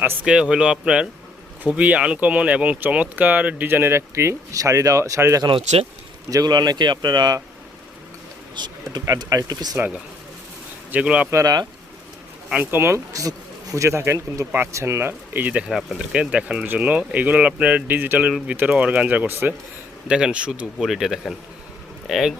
আজকে হলো আপনার খুবই আনকমন এবং চমৎকার ডিজাইনের একটি শাড়ি দেওয়া শাড়ি দেখানো হচ্ছে, যেগুলো অনেকে আপনারা একটু আর- আর একটু পিছনে আগা যেগুলো আপনারা আনকমন কিছু খুঁজে থাকেন কিন্তু পাচ্ছেন না। এই যে দেখেন আপনাদেরকে দেখানোর জন্য, এগুলো আপনার ডিজিটালের ভিতরে অর্গানজা করছে। দেখেন শুধু বডিটা দেখেন। এক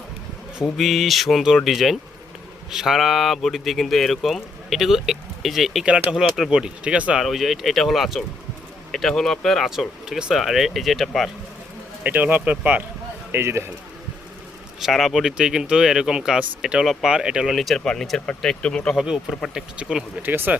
খুবই সুন্দর ডিজাইন। সারা বডিতে কিন্তু এরকম এটা এই যে এই কালারটা হলো আপনার বডি, ঠিক আছে? আর ওই যে এট- হলো আঁচল। এটা হলো আপনার আঁচল, ঠিক আছে? আর এই যে এটা পার, এটা হলো আপনার পার। এই যে দেখেন, সারা বডিতেই কিন্তু এরকম কাজ। এটা হলো পার, এটা হলো নিচের পার। নিচের পারটা একটু মোটা হবে উপর পারটা একটু চিকন হবে, ঠিক আছে?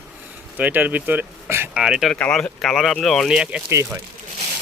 তো এটার ভিতরে, আর এটার কালার কালার আপনার অনলি এক একটাই হয়।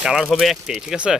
কালার হবে একটাই, ঠিক আছে?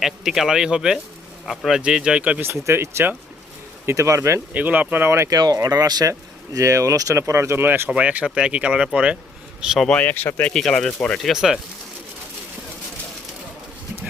একটি কালারই হবে। আপনারা যে জয় কয় পিস নিতে ইচ্ছা, নিতে পারবেন। এগুলো আপনারা অনেকে অর্ডার আসে। যে অনুষ্ঠানে পরার জন্য সবাই একসাথে একই কালারে পরে সবাই একসাথে একই কালারের পরে ঠিক আছে?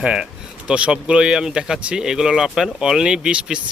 হ্যাঁ তো সবগুলোই আমি দেখাচ্ছি। এগুলো হলো আপনার অনলি বিশ পিস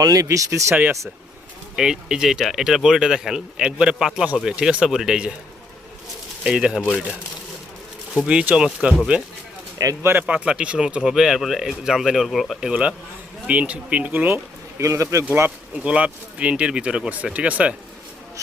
অনলি বিশ পিস শাড়ি আছে। এই এই যে এটা, এটার বড়িটা দেখেন, একবারে পাতলা হবে, ঠিক আছে বড়িটা, এই যে? এই যে দেখেন বড়িটা। খুবই চমৎকার হবে, একবারে পাতলা টিস্যুর মতন হবে, এরপরে জামদানি এগুলা। প্রিন্ট প্রিন্টগুলো এগুলো তারপরে গোলাপ গোলাপ প্রিন্টের ভিতরে করছে, ঠিক আছে?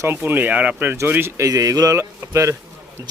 সম্পূর্ণই। আর আপনার জরি, এই যে এগুলো আপনার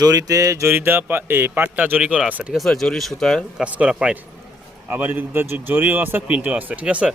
জরিতে জরিদা এই পাটটা জরি করা আছে, ঠিক আছে? জরি সুতার কাজ করা পাইর আবার জরিও আছে, প্রিন্টও আছে, ঠিক আছে?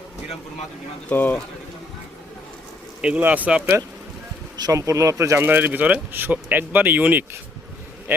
তো এগুলো আছে আপনার সম্পূর্ণ আপনার জামদানির ভিতরে। একবারে ইউনিক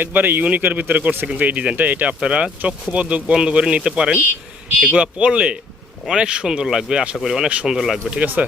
একবারে ইউনিকের ভিতরে করছে কিন্তু এই ডিজাইনটা এটা আপনারা চক্ষু বন্ধ করে নিতে পারেন। এগুলো পরলে অনেক সুন্দর লাগবে, আশা করি অনেক সুন্দর লাগবে, ঠিক আছে?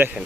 দেখেন।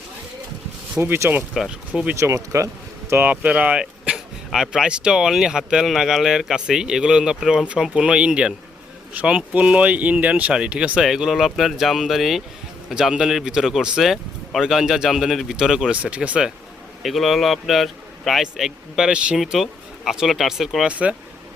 খুবই চমৎকার খুবই চমৎকার। তো আপনারা, আর প্রাইসটা অনলি হাতের নাগালের কাছেই। এগুলো কিন্তু আপনার সম্পূর্ণ ইন্ডিয়ান সম্পূর্ণই ইন্ডিয়ান শাড়ি, ঠিক আছে? এগুলো হলো আপনার জামদানি, জামদানির ভিতরে করছে, অর্গানজা জামদানির ভিতরে করেছে, ঠিক আছে? এগুলো হলো আপনার প্রাইস একবারে সীমিত আসলে টার্সেল করা আছে।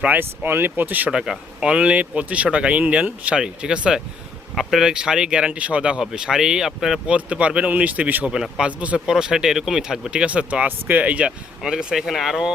প্রাইস অনলি পঁচিশশো টাকা অনলি পঁচিশশো টাকা ইন্ডিয়ান শাড়ি, ঠিক আছে? আপনার শাড়ি গ্যারান্টি দেওয়া হবে। শাড়ি আপনারা পরতে পারবেন, উনিশ বিশ হবে না। পাঁচ বছর পরও শাড়িটা এরকমই থাকবে, ঠিক আছে? তো আজকে এই যে আমাদের কাছে এখানে আরও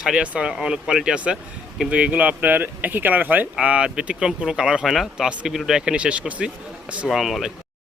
শাড়ি আছে, অনেক কোয়ালিটি আছে, কিন্তু এগুলো আপনার একই কালার হয়, আর ব্যতিক্রম কোনো কালার হয় না। তো আজকে ভিডিওটা এখানে শেষ করছি। আসসালামু আলাইকুম।